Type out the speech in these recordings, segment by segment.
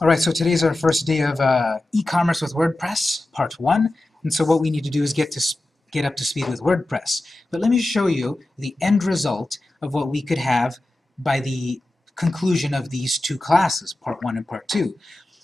All right, so today's our first day of uh, e-commerce with WordPress, part one. And so what we need to do is get to get up to speed with WordPress. But let me show you the end result of what we could have by the conclusion of these two classes, part one and part two.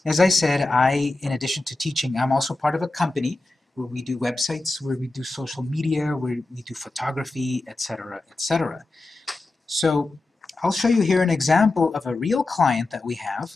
As I said, I, in addition to teaching, I'm also part of a company where we do websites, where we do social media, where we do photography, etc., etc. So I'll show you here an example of a real client that we have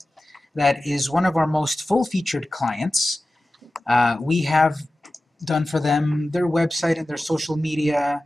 that is one of our most full-featured clients. Uh, we have done for them their website and their social media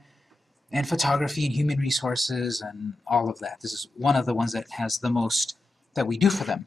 and photography and human resources and all of that. This is one of the ones that has the most that we do for them.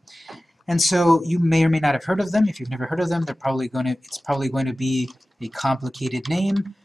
And so you may or may not have heard of them. If you've never heard of them, they're probably going to it's probably going to be a complicated name.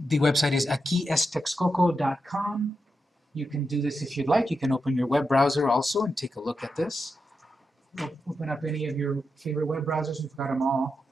The website is aquiestexcoco.com. You can do this if you'd like. You can open your web browser also and take a look at this. Open up any of your favorite web browsers. We've got them all.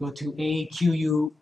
Go to A Q U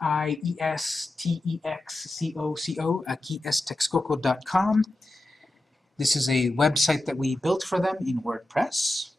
I E S T E X C O C O, aquiestexcoco.com. This is a website that we built for them in WordPress.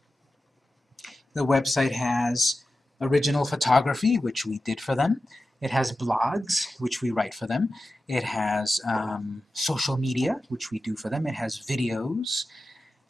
The website has original photography, which we did for them. It has blogs, which we write for them. It has um, social media, which we do for them. It has videos.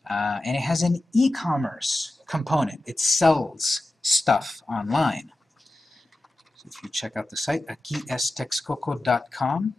Uh, and it has an e-commerce component. It sells stuff online. So if you check out the site, aquiestexcoco.com,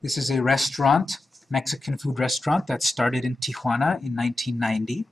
this is a restaurant, Mexican food restaurant that started in Tijuana in 1990.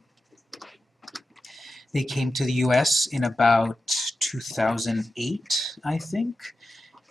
They came to the US in about 2008, I think.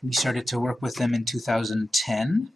We started to work with them in 2010.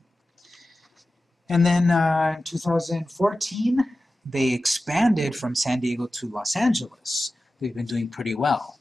And then uh, in 2014, they expanded from San Diego to Los Angeles. They've been doing pretty well.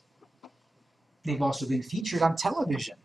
They've also been featured on television.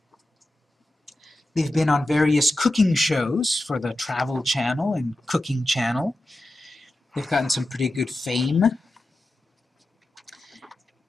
They've been on various cooking shows for the Travel Channel and Cooking Channel. They've gotten some pretty good fame.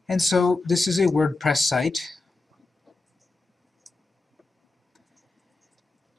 And so this is a WordPress site.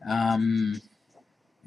Um,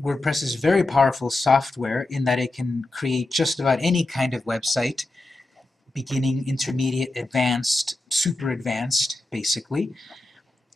WordPress is very powerful software in that it can create just about any kind of website, beginning, intermediate, advanced, super advanced, basically.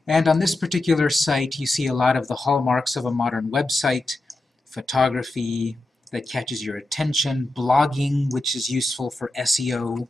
And on this particular site, you see a lot of the hallmarks of a modern website, photography that catches your attention, blogging, which is useful for SEO,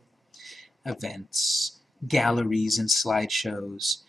events, galleries and slideshows,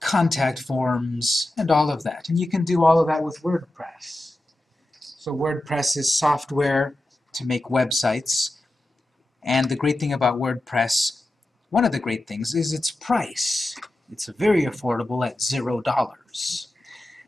contact forms, and all of that. And you can do all of that with WordPress. So WordPress is software to make websites. And the great thing about WordPress, one of the great things, is its price. It's very affordable at zero dollars.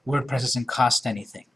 WordPress doesn't cost anything.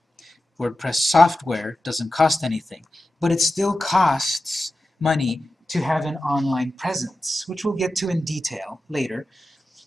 WordPress software doesn't cost anything, but it still costs money to have an online presence, which we'll get to in detail later.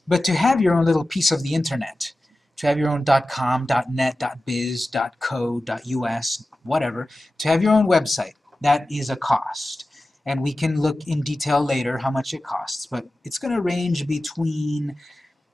But to have your own little piece of the internet, to have your own .com, .net, .biz, .co, .us, whatever, to have your own website, that is a cost. And we can look in detail later how much it costs, but it's going to range between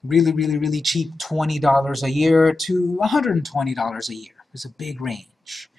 really, really, really cheap $20 a year to $120 a year. There's a big range.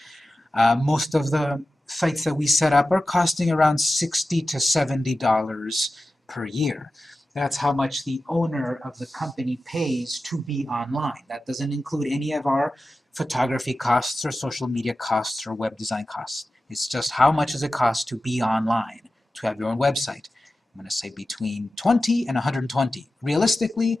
Uh, most of the sites that we set up are costing around 60 to $70 per year. That's how much the owner of the company pays to be online. That doesn't include any of our photography costs or social media costs or web design costs. It's just how much does it cost to be online, to have your own website. I'm going to say between 20 and 120. Realistically,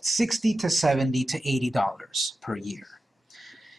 60 to 70 to 80 dollars per year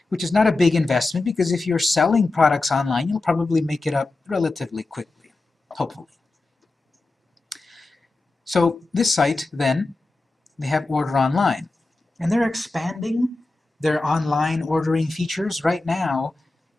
which is not a big investment because if you're selling products online, you'll probably make it up relatively quickly, hopefully. So this site then, they have order online, and they're expanding their online ordering features. Right now,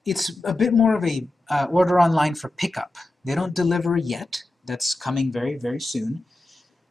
it's a bit more of a uh, order online for pickup. They don't deliver yet. That's coming very, very soon.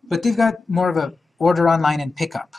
But they've got more of a order online and pickup.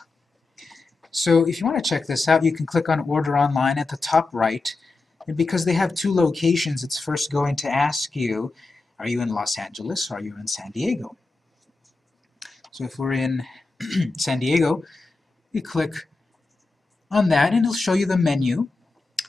So if you want to check this out, you can click on Order Online at the top right. And because they have two locations, it's first going to ask you, are you in Los Angeles or are you in San Diego? So if we're in San Diego, you click on that and it'll show you the menu.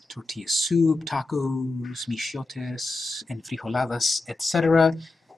Tortilla soup, tacos, mixiotes, enfrijoladas, etc.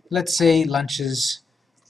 let's say lunch is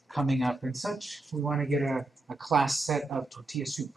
coming up and such, we want to get a, a class set of tortilla soup.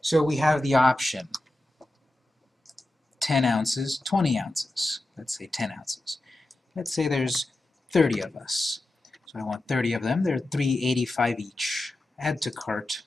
So we have the option 10 ounces, 20 ounces. Let's say 10 ounces. Let's say there's 30 of us. I want 30 of them. They're 385 each. Add to cart.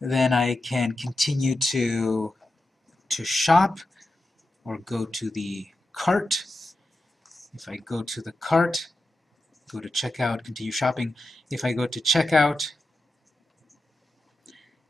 Then I can continue to to shop or go to the cart. If I go to the cart, go to checkout, continue shopping. If I go to checkout,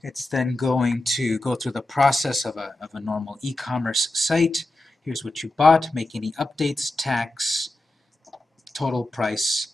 it's then going to go through the process of a, of a normal e-commerce site. Here's what you bought, make any updates, tax, total price.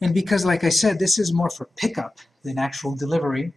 And because, like I said, this is more for pickup than actual delivery,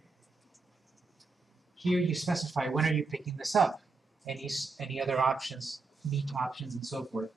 here you specify when are you picking this up, any, any other options, meat options and so forth,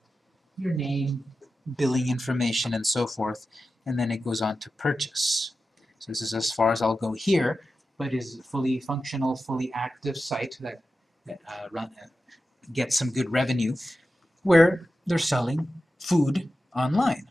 your name, billing information and so forth, and then it goes on to purchase. So this is as far as I'll go here, but is a fully functional, fully active site that, that uh, run, uh, gets some good revenue, where they're selling food online.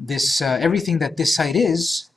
This, uh, everything that this site is,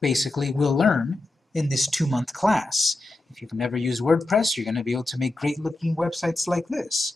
basically, we'll learn in this two-month class. If you've never used WordPress, you're going to be able to make great-looking websites like this.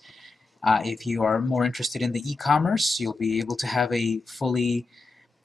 Uh, if you are more interested in the e-commerce, you'll be able to have a fully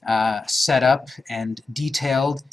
uh, set up and detailed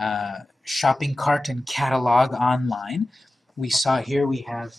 uh, shopping cart and catalog online. We saw here we have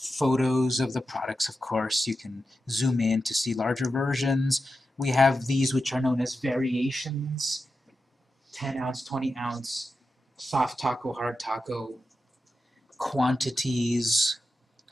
photos of the products, of course. You can zoom in to see larger versions. We have these which are known as variations, 10 ounce, 20 ounce, soft taco, hard taco, quantities,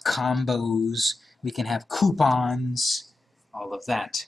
combos, we can have coupons, all of that.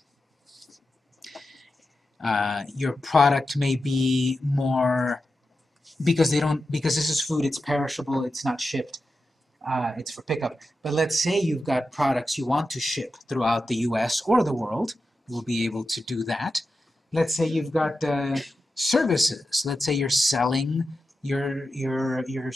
Uh, your product may be more because they don't because this is food it's perishable it's not shipped uh, it's for pickup. But let's say you've got products you want to ship throughout the US or the world we'll be able to do that. Let's say you've got uh, services. Let's say you're selling your your your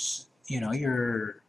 you know your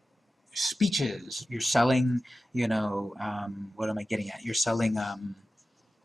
speeches. You're selling you know um, what am I getting at? You're selling um,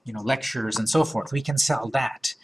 you know lectures and so forth. We can sell that.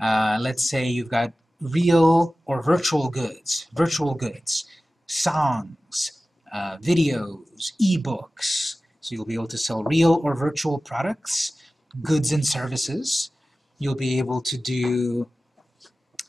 Uh, let's say you've got real or virtual goods, virtual goods, songs, uh, videos, ebooks. So you'll be able to sell real or virtual products, goods and services. You'll be able to do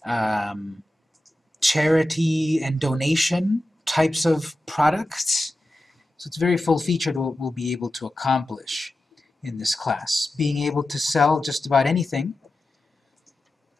um, charity and donation types of products. So it's very full-featured what we'll be able to accomplish in this class. Being able to sell just about anything.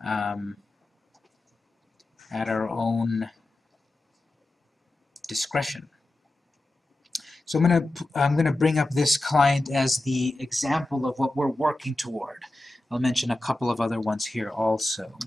Um, at our own discretion. So I'm going to I'm going to bring up this client as the example of what we're working toward. I'll mention a couple of other ones here also.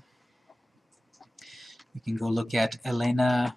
You can go look at Elena.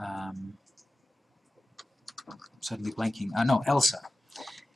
Um, suddenly blanking. Uh, no, Elsa.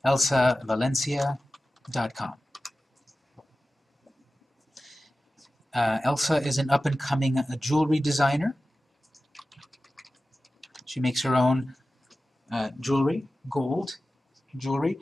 ElsaValencia.com. Uh, Elsa is an up-and-coming jewelry designer. She makes her own uh, jewelry, gold jewelry,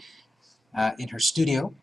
uh, in her studio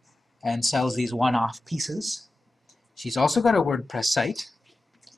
and sells these one-off pieces. She's also got a WordPress site.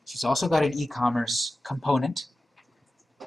She's also got an e-commerce component.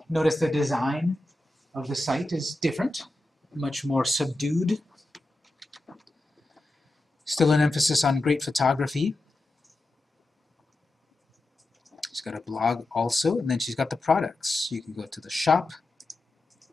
Notice the design of the site is different, much more subdued. Still an emphasis on great photography, She's got a blog also, and then she's got the products. You can go to the shop.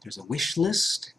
There's a wish list.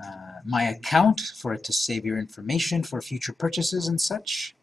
Uh, my account for it to save your information for future purchases and such.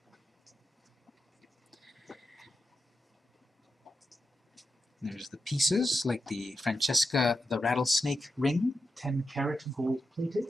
There's the pieces, like the Francesca the Rattlesnake ring, 10 karat gold plated,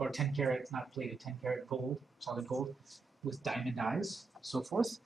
or 10 karat, not plated, 10 karat gold, solid gold, with diamond eyes, so forth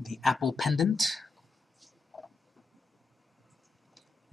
the Apple pendant,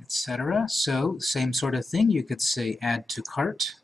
etc. So, same sort of thing. You could say add to cart.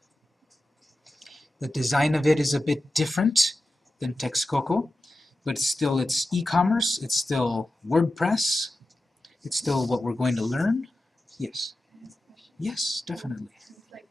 The design of it is a bit different than Texcoco, but still it's e-commerce, it's still WordPress, it's still what we're going to learn. Yes. Yes, definitely. Like.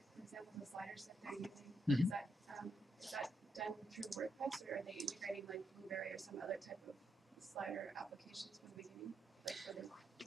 Is that, um, is that done through WordPress or are they integrating like Blueberry or some other type of slider applications from the beginning? Like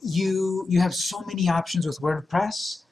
you you have so many options with WordPress.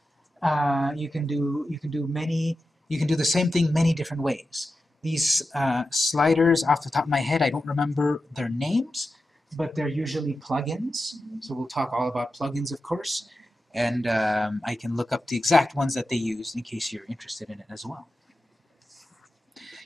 Uh, you can do you can do many you can do the same thing many different ways. These uh, sliders, off the top of my head, I don't remember their names, but they're usually plugins. So we'll talk all about plugins, of course, and um, I can look up the exact ones that they use in case you're interested in it as well.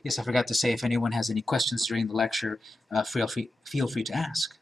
Yes, I forgot to say if anyone has any questions during the lecture, uh, feel free feel free to ask.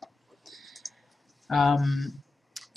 Um,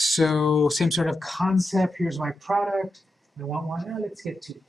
so same sort of concept. Here's my product. I want one. Now let's get two.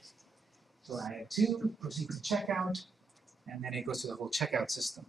So I add two. Proceed to checkout, and then it goes to the whole checkout system.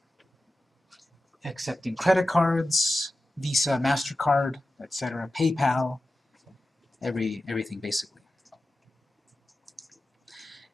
Accepting credit cards, Visa, Mastercard, etc. PayPal, every everything basically.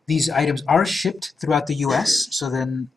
These items are shipped throughout the U.S. So then,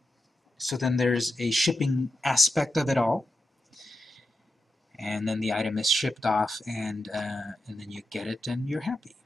so then there's a shipping aspect of it all and then the item is shipped off and uh, and then you get it and you're happy.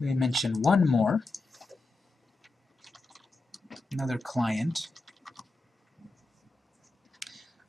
Let me mention one more. Another client.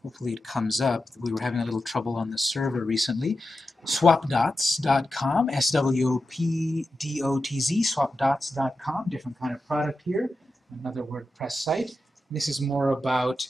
Hopefully it comes up. We were having a little trouble on the server recently. Swopdotz.com, S-W-O-P-D-O-T-Z, swopdotz.com, different kind of product here another WordPress site. This is more about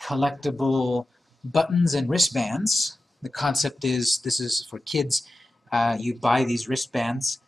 collectible buttons and wristbands. The concept is, this is for kids, uh, you buy these wristbands,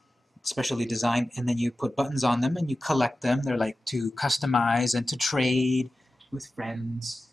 specially designed, and then you put buttons on them and you collect them. They're like to customize and to trade with friends.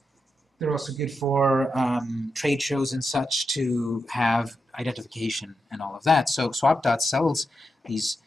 They're also good for um, trade shows and such to have identification and all of that. So SwopDot sells these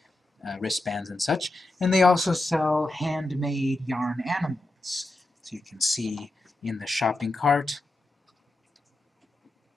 uh, wristbands and such. And they also sell handmade yarn animals. So you can see in the shopping cart,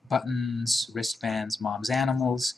buttons, wristbands, mom's animals.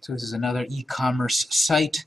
So this is another e-commerce site,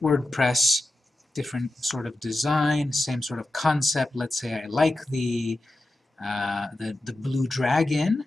WordPress, different sort of design, same sort of concept. Let's say I like the, uh, the, the blue dragon.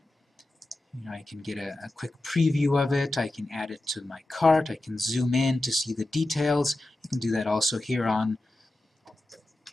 You know, I can get a, a, quick preview of it, I can add it to my cart, I can zoom in to see the details. You can do that also here on,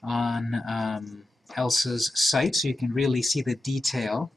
on um, Elsa's site, so you can really see the detail.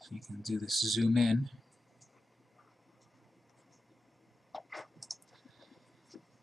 So you can do this zoom in.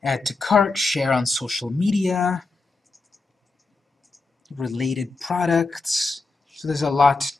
Add to cart, share on social media, related products. So there's a lot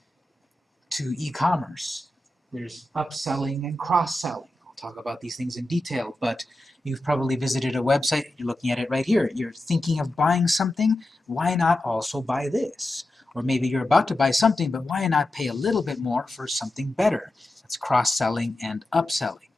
to e-commerce. There's upselling and cross-selling. I'll talk about these things in detail, but you've probably visited a website, you're looking at it right here. You're thinking of buying something, why not also buy this? Or maybe you're about to buy something, but why not pay a little bit more for something better? That's cross-selling and upselling.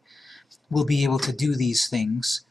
We'll be able to do these things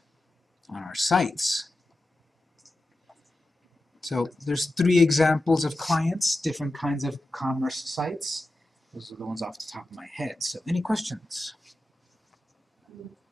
on our sites. So there's three examples of clients, different kinds of commerce sites. Those are the ones off the top of my head. So any questions?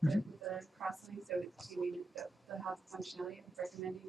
with the cross-selling, so do you mean the, the have functionality of recommending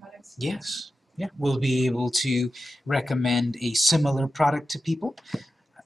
products? Yes. Yeah, we'll be able to recommend a similar product to people.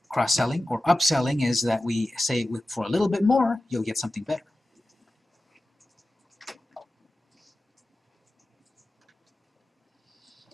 Cross-selling or upselling is that we say for a little bit more, you'll get something better.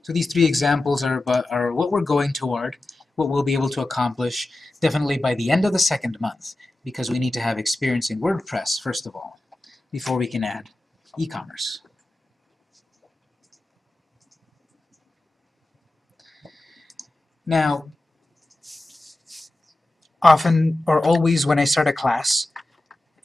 So these three examples are, are what we're going toward, what we'll be able to accomplish definitely by the end of the second month, because we need to have experience in WordPress, first of all, before we can add e-commerce. Now, often or always when I start a class,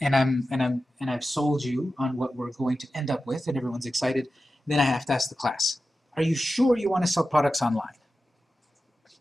and I'm and I'm and I've sold you on what we're going to end up with, and everyone's excited, then I have to ask the class, are you sure you want to sell products online?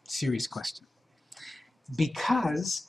Serious question. Because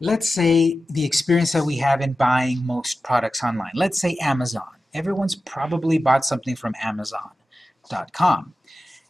let's say the experience that we have in buying most products online, let's say Amazon. Everyone's probably bought something from Amazon.com.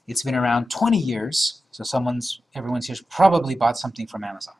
It's been around 20 years, so someone's, everyone's here's probably bought something from Amazon.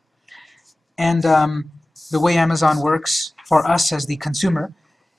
And um, the way Amazon works for us as the consumer,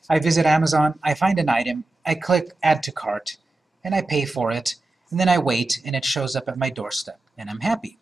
I visit Amazon, I find an item, I click Add to Cart, and I pay for it, and then I wait, and it shows up at my doorstep, and I'm happy.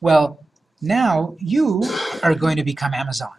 Well, now you are going to become Amazon.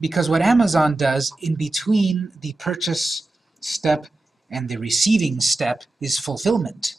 Because what Amazon does in between the purchase step and the receiving step is fulfillment.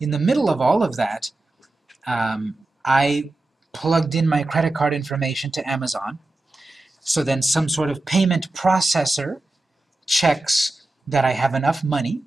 In the middle of all of that, um, I plugged in my credit card information to Amazon. So then some sort of payment processor checks that I have enough money,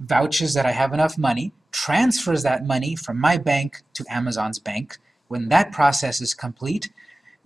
vouches that I have enough money, transfers that money from my bank to Amazon's bank. When that process is complete,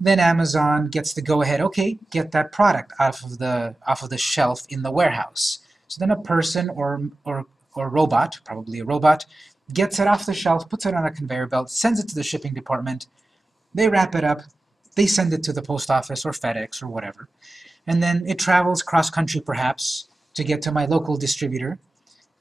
then Amazon gets the go-ahead, okay, get that product off of the off of the shelf in the warehouse. So then a person or or or robot, probably a robot, gets it off the shelf, puts it on a conveyor belt, sends it to the shipping department. They wrap it up, they send it to the post office or FedEx or whatever. And then it travels cross country perhaps to get to my local distributor,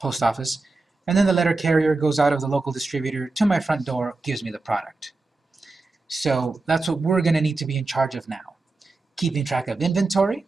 post office. And then the letter carrier goes out of the local distributor to my front door, gives me the product. So that's what we're going to need to be in charge of now. Keeping track of inventory,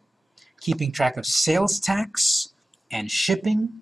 keeping track of sales tax and shipping,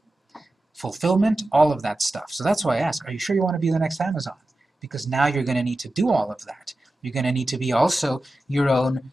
fulfillment, all of that stuff. So that's why I ask, are you sure you want to be the next Amazon? Because now you're going to need to do all of that. You're going to need to be also your own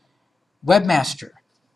webmaster.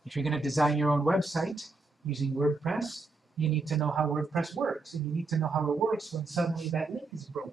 If you're going to design your own website using WordPress, you need to know how WordPress works. And you need to know how it works when suddenly that link is broken.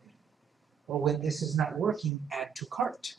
Or when this is not working, add to cart.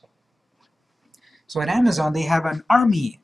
So at Amazon, they have an army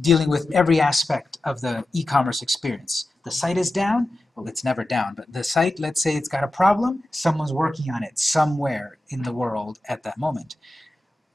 dealing with every aspect of the e-commerce experience. The site is down, well, it's never down, but the site, let's say it's got a problem, someone's working on it somewhere in the world at that moment.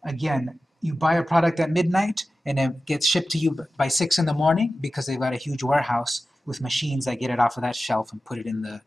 Again, you buy a product at midnight and it gets shipped to you by 6 in the morning because they've got a huge warehouse with machines I get it off of that shelf and put it in the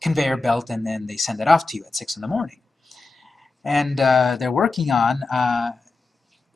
conveyor belt and then they send it off to you at 6 in the morning. And uh, they're working on uh,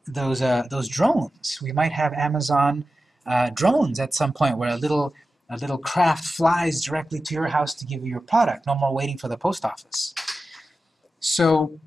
those, uh, those drones. We might have Amazon uh, drones at some point where a little, a little craft flies directly to your house to give you your product. No more waiting for the post office. So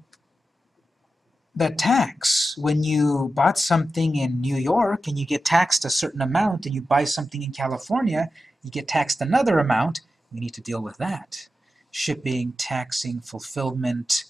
the tax, when you bought something in New York and you get taxed a certain amount and you buy something in California, you get taxed another amount, we need to deal with that. Shipping, taxing, fulfillment,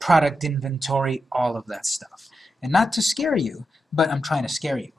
product inventory, all of that stuff. And not to scare you, but I'm trying to scare you.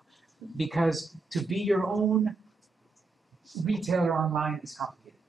Because to be your own retailer online is complicated.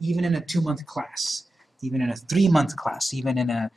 Even in a two-month class, even in a three-month class, even in a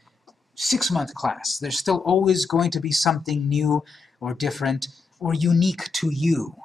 six-month class, there's still always going to be something new or different or unique to you.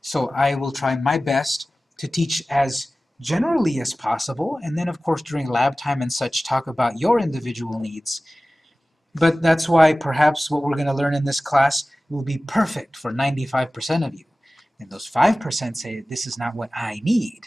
So I will try my best to teach as generally as possible, and then of course during lab time and such talk about your individual needs. But that's why perhaps what we're going to learn in this class will be perfect for 95% of you. And those 5% say, this is not what I need.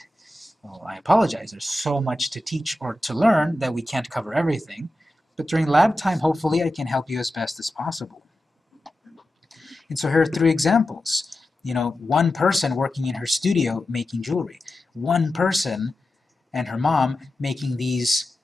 Well, I apologize. There's so much to teach or to learn that we can't cover everything. But during lab time, hopefully I can help you as best as possible. And so here are three examples. You know, one person working in her studio making jewelry. One person and her mom making these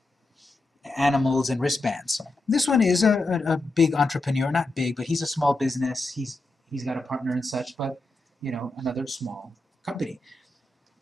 animals and wristbands. This one is a, a, a, big entrepreneur, not big, but he's a small business. He's he's got a partner and such, but you know, another small company.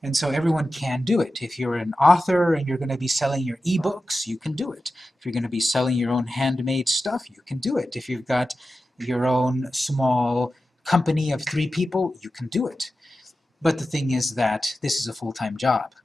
And so everyone can do it. If you're an author and you're going to be selling your ebooks, you can do it. If you're going to be selling your own handmade stuff, you can do it. If you've got your own small company of three people, you can do it. But the thing is that this is a full-time job.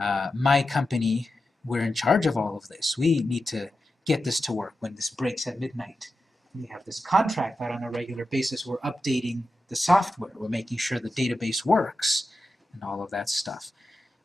Uh, my company, we're in charge of all of this. We need to get this to work when this breaks at midnight. We have this contract that on a regular basis we're updating the software. We're making sure the database works and all of that stuff.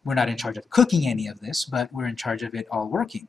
We're not in charge of cooking any of this, but we're in charge of it all working.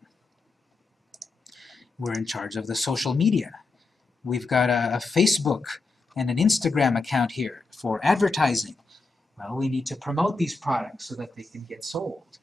We're in charge of the social media. We've got a, a Facebook and an Instagram account here for advertising. Well, we need to promote these products so that they can get sold.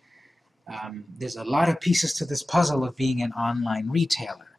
Um, there's a lot of pieces to this puzzle of being an online retailer.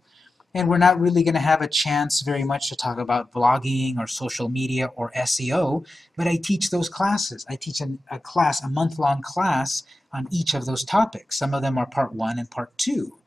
And we're not really going to have a chance very much to talk about blogging or social media or SEO, but I teach those classes. I teach an, a class, a month-long class on each of those topics. Some of them are part one and part two.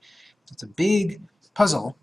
It's a big puzzle,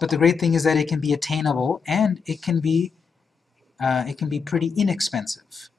but the great thing is that it can be attainable and it can be uh, it can be pretty inexpensive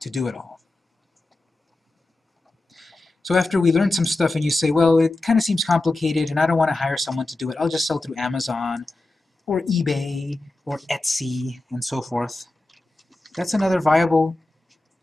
to do it all. So after we learn some stuff and you say, well, it kind of seems complicated and I don't want to hire someone to do it, I'll just sell through Amazon or eBay or Etsy and so forth. That's another viable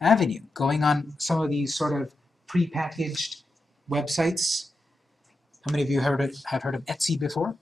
avenue, going on some of these sort of prepackaged websites. How many of you heard of, have heard of Etsy before?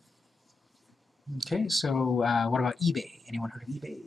Okay, so uh, what about eBay? Anyone heard of eBay?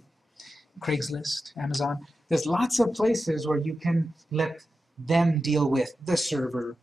Craigslist, Amazon? There's lots of places where you can let them deal with the server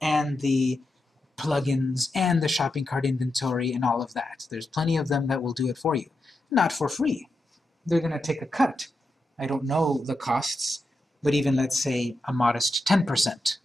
and the plugins and the shopping cart inventory and all of that. There's plenty of them that will do it for you. Not for free. They're going to take a cut. I don't know the costs, but even let's say a modest 10%,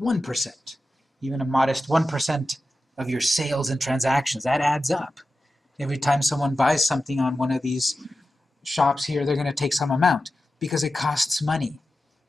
1%, even a modest 1% of your sales and transactions, that adds up. Every time someone buys something on one of these shops here, they're going to take some amount because it costs money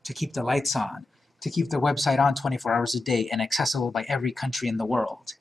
to keep the lights on, to keep the website on 24 hours a day and accessible by every country in the world.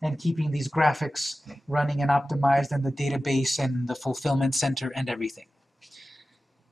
And keeping these graphics running and optimized and the database and the fulfillment center and everything.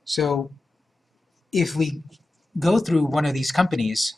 So if we go through one of these companies,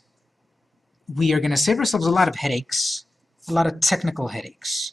we are going to save ourselves a lot of headaches, a lot of technical headaches.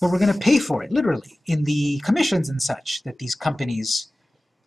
But we're going to pay for it, literally, in the commissions and such that these companies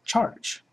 charge.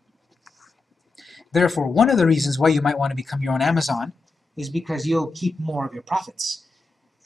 Therefore, one of the reasons why you might want to become your own Amazon is because you'll keep more of your profits.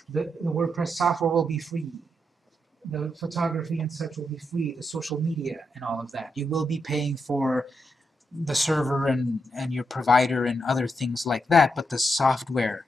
The, the WordPress software will be free. The photography and such will be free. The social media and all of that. You will be paying for the server and, and your provider and other things like that, but the software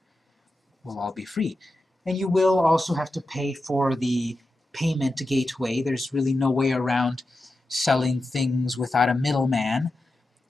will all be free. And you will also have to pay for the payment gateway. There's really no way around selling things without a middleman.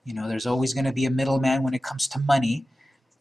You know, there's always going to be a middleman when it comes to money,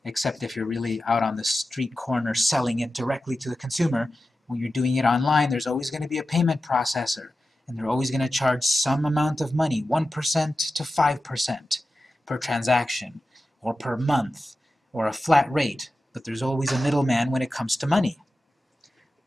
except if you're really out on the street corner selling it directly to the consumer. When you're doing it online, there's always going to be a payment processor, and they're always going to charge some amount of money, 1% to 5% per transaction, or per month, or a flat rate, but there's always a middleman when it comes to money.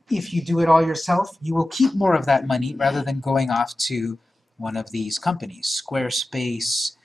If you do it all yourself, you will keep more of that money rather than going off to one of these companies, Squarespace,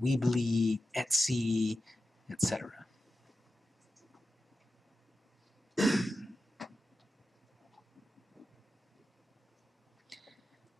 Weebly, Etsy, etc.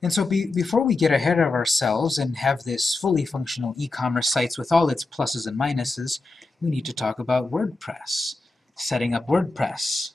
And so be, before we get ahead of ourselves and have this fully functional e-commerce sites with all its pluses and minuses, we need to talk about WordPress, setting up WordPress.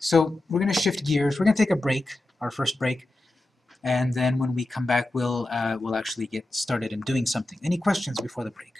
So we're going to shift gears. We're going to take a break, our first break, and then when we come back, we'll, uh, we'll actually get started in doing something. Any questions before the break?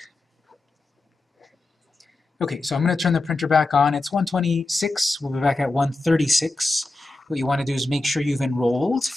Okay, so I'm going to turn the printer back on. It's 126. We'll be back at 136. What you want to do is make sure you've enrolled.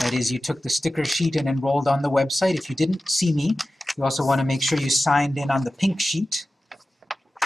That is, you took the sticker sheet and enrolled on the website. If you didn't see me, you also want to make sure you signed in on the pink sheet.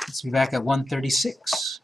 Let's be back at 136.